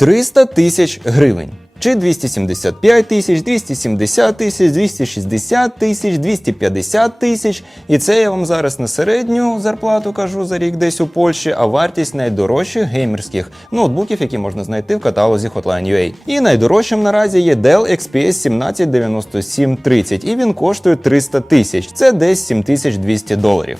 300 тисяч гривень. Чи 275 тисяч, 270 тисяч, 260 тисяч, 250 тисяч. І це я вам зараз не середню зарплату кажу за рік десь у Польщі, а вартість найдорожчих геймерських ноутбуків, які можна знайти в каталозі Hotline.ua. І найдорожчим наразі є Dell XPS 179730, і він коштує 300 тисяч. Це десь 7200 доларів.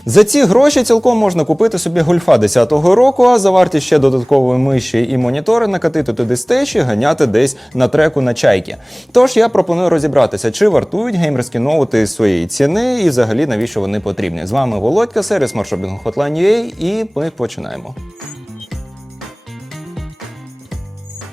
За ці гроші цілком можна купити собі гольфа 10-го року, а за вартість ще додаткової миші і монітори накатити туди стеч ганяти десь на треку на чайки. Тож я пропоную розібратися, чи вартують геймерські ноути своєї ціни і взагалі навіщо вони потрібні. З вами Володька, сервіс маршрутингу Hotline.ua і ми починаємо.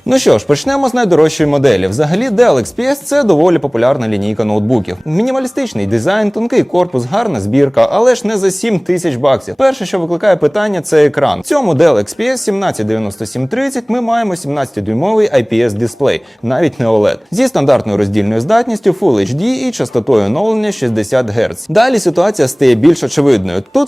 Ну що ж, почнемо з найдорожчої моделі. Взагалі, Dell XPS це доволі популярна лінійка ноутбуків. Мінімалістичний дизайн, тонкий корпус, гарна збірка, але ж не за 7 тисяч баксів. Перше, що викликає питання, це екран. В цьому Dell XPS 179730 ми маємо 17-дюймовий IPS дисплей, навіть не OLED, зі стандартною роздільною здатністю Full HD і частотою оновлення 60 Гц. Далі ситуація стає більш очевидною. Тут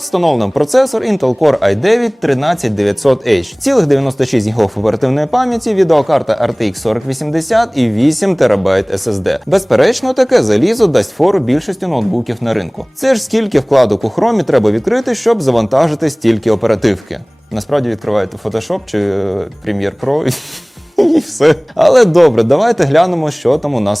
встановлено процесор Intel Core i9 13900H, цілих 96 ГБ оперативної пам'яті, відеокарта RTX 4080 і 8 ТБ SSD. Безперечно, таке залізо дасть фору більшості ноутбуків на ринку. Це ж скільки вкладок у хромі треба відкрити, щоб завантажити стільки оперативки. Насправді відкриваєте Photoshop чи е, Premiere Pro і все. Але добре, давайте глянемо, що там у нас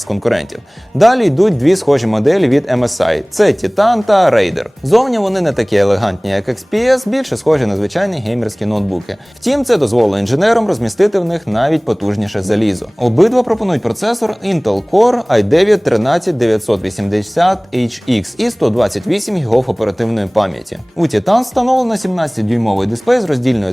з конкурентів. Далі йдуть дві схожі моделі від MSI: це Titan та Raider. Зовні вони не такі елегантні, як XPS, більше схожі на звичайні геймерські ноутбуки. Втім, це дозволило інженерам розмістити в них навіть потужніше залізо. Обидва пропонують процесор Intel Core i9 13980HX і 128 ГБ оперативної пам'яті. У Titan встановлено 17-дюймовий дисплей з роздільною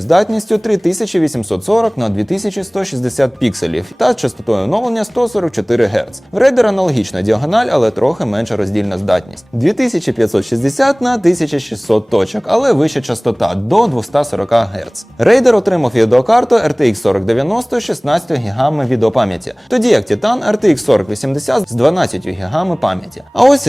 здатністю 3840 на 2160 пікселів та частотою оновлення 144 Гц. В Raider аналогічна діагональ, але трохи менша роздільна здатність. 2560 на 1600 точок, але вища частота до 240 Гц. Raider отримав відеокарту RTX 4090 з 16 ГБ відеопам'яті, тоді як Titan RTX 4080 з 12 ГБ пам'яті. А ось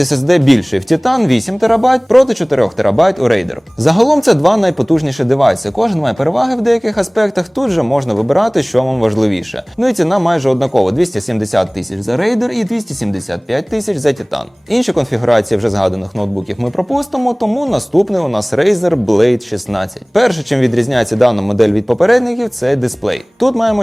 SSD більший в Titan 8 ТБ проти 4 ТБ у Raider. Загалом це два найпотужніші девайси. Кожен має переваги в деяких аспектах. Тут же можна вибирати, що вам важливіше. Ну і ціна майже однакова: 270 тисяч за Raider і 275 тисяч за Titan. Інші конфігурації вже згаданих ноутбуків ми пропустимо, тому наступний у нас Razer Blade 16. Перше, чим відрізняється дана модель від попередників, це дисплей. Тут маємо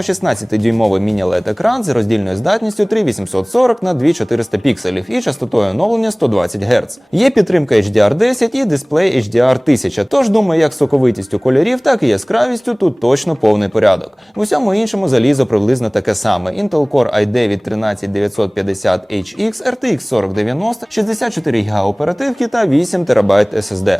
16-дюймовий міні-LED екран з роздільною здатністю 3840 на 2400 пікселів і частотою оновлення 120 Гц. Є підтримка HDR10 і дисплей HDR 1000, тож думаю, як соковитістю кольорів, так і яскравістю тут точно повний порядок. В усьому іншому залізо приблизно таке саме: Intel Core i9 13950HX, RTX 4090, 64 ГБ оперативки та 8 ТБ SSD.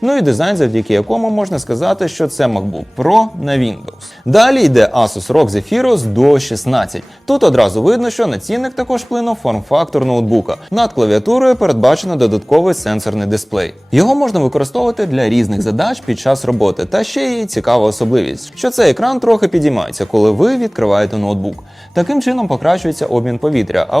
Ну і дизайн, завдяки якому можна сказати, що це MacBook Pro на Windows. Далі йде Asus ROG Zephyrus Duo 16. Тут одразу видно, що на цінник також вплинув форм-фактор ноутбука. Над клавіатурою передбачено додатковий сенсорний дисплей. Його можна використовувати для різних задач під час роботи. Та ще є цікава особливість, що цей екран трохи підіймається, коли ви відкриваєте ноутбук. Таким чином покращується обмін повітря, а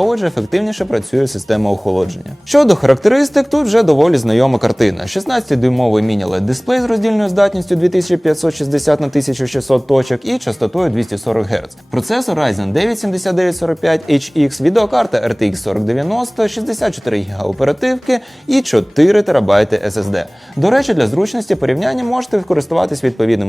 отже, ефективніше працює система охолодження. Щодо характеристик, тут вже доволі знайома картина: 16-дюймовий міні-LED дисплей з роздільною здатністю 2560 на 1600 точок і частотою 240 Гц. Процесор Ryzen 9 7945HX, відеокарта RTX 4090, 64 ГБ оперативки і 4 ТБ SSD. До речі, для зручності порівняння можете користуватись відповідним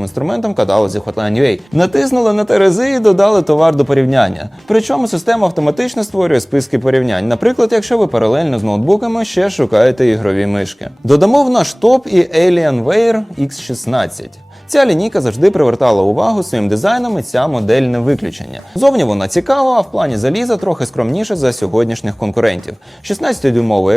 інструментом каталозі Hotline.ua. Натиснули на терези і додали товар до порівняння. Причому система автоматично створює списки порівнянь, наприклад, якщо ви паралельно з ноутбуками ще шукаєте ігрові мишки. Додамо в наш топ і Alienware X16. Ця лінійка завжди привертала увагу своїм дизайном, і ця модель не виключення. Зовні вона цікава, а в плані заліза трохи скромніша за сьогоднішніх конкурентів. 16-дюймовий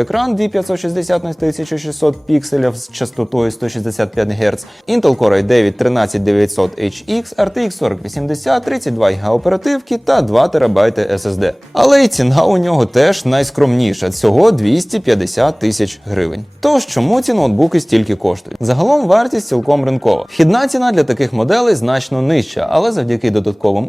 екран 2560 на 1600 пікселів з частотою 165 Гц, Intel Core i9 13900HX, RTX 4080, 32 ГБ оперативки та 2 ТБ SSD. Але і ціна у нього теж найскромніша всього 250 тисяч гривень. Тож чому ці ноутбуки стільки коштують? Загалом вартість цілком ринкова. Вхідна ціна для таких моделей значно нижча, але завдяки додатковим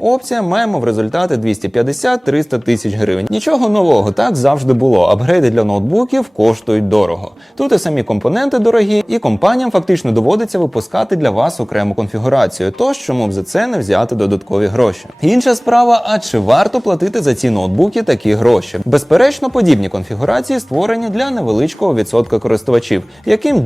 опціям маємо в результаті 250-300 тисяч гривень. Нічого нового, так завжди було. Апгрейди для ноутбуків коштують дорого. Тут і самі компоненти дорогі, і компаніям фактично доводиться випускати для вас окрему конфігурацію. Тож чому б за це не взяти додаткові гроші? Інша справа, а чи варто платити за ці ноутбуки такі гроші? Безперечно, подібні конфігурації створені для невеличкого відсотка користувачів, яким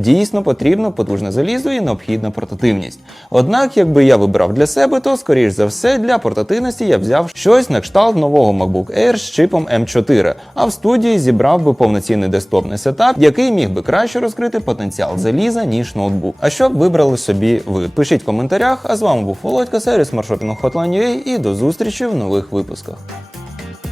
дійсно потрібно потужне залізо і необхідна портативність. Однак, якби я вибрав для себе, то скоріш за все для портативності я взяв щось на кшталт нового MacBook Air з чипом M4, а в студії зібрав би повноцінний десктопний сетап, який міг би краще розкрити потенціал заліза, ніж ноутбук. А що б вибрали собі ви? Пишіть в коментарях. А з вами був Володька, сервіс маршрутинг Hotline.ua і до зустрічі в нових випусках.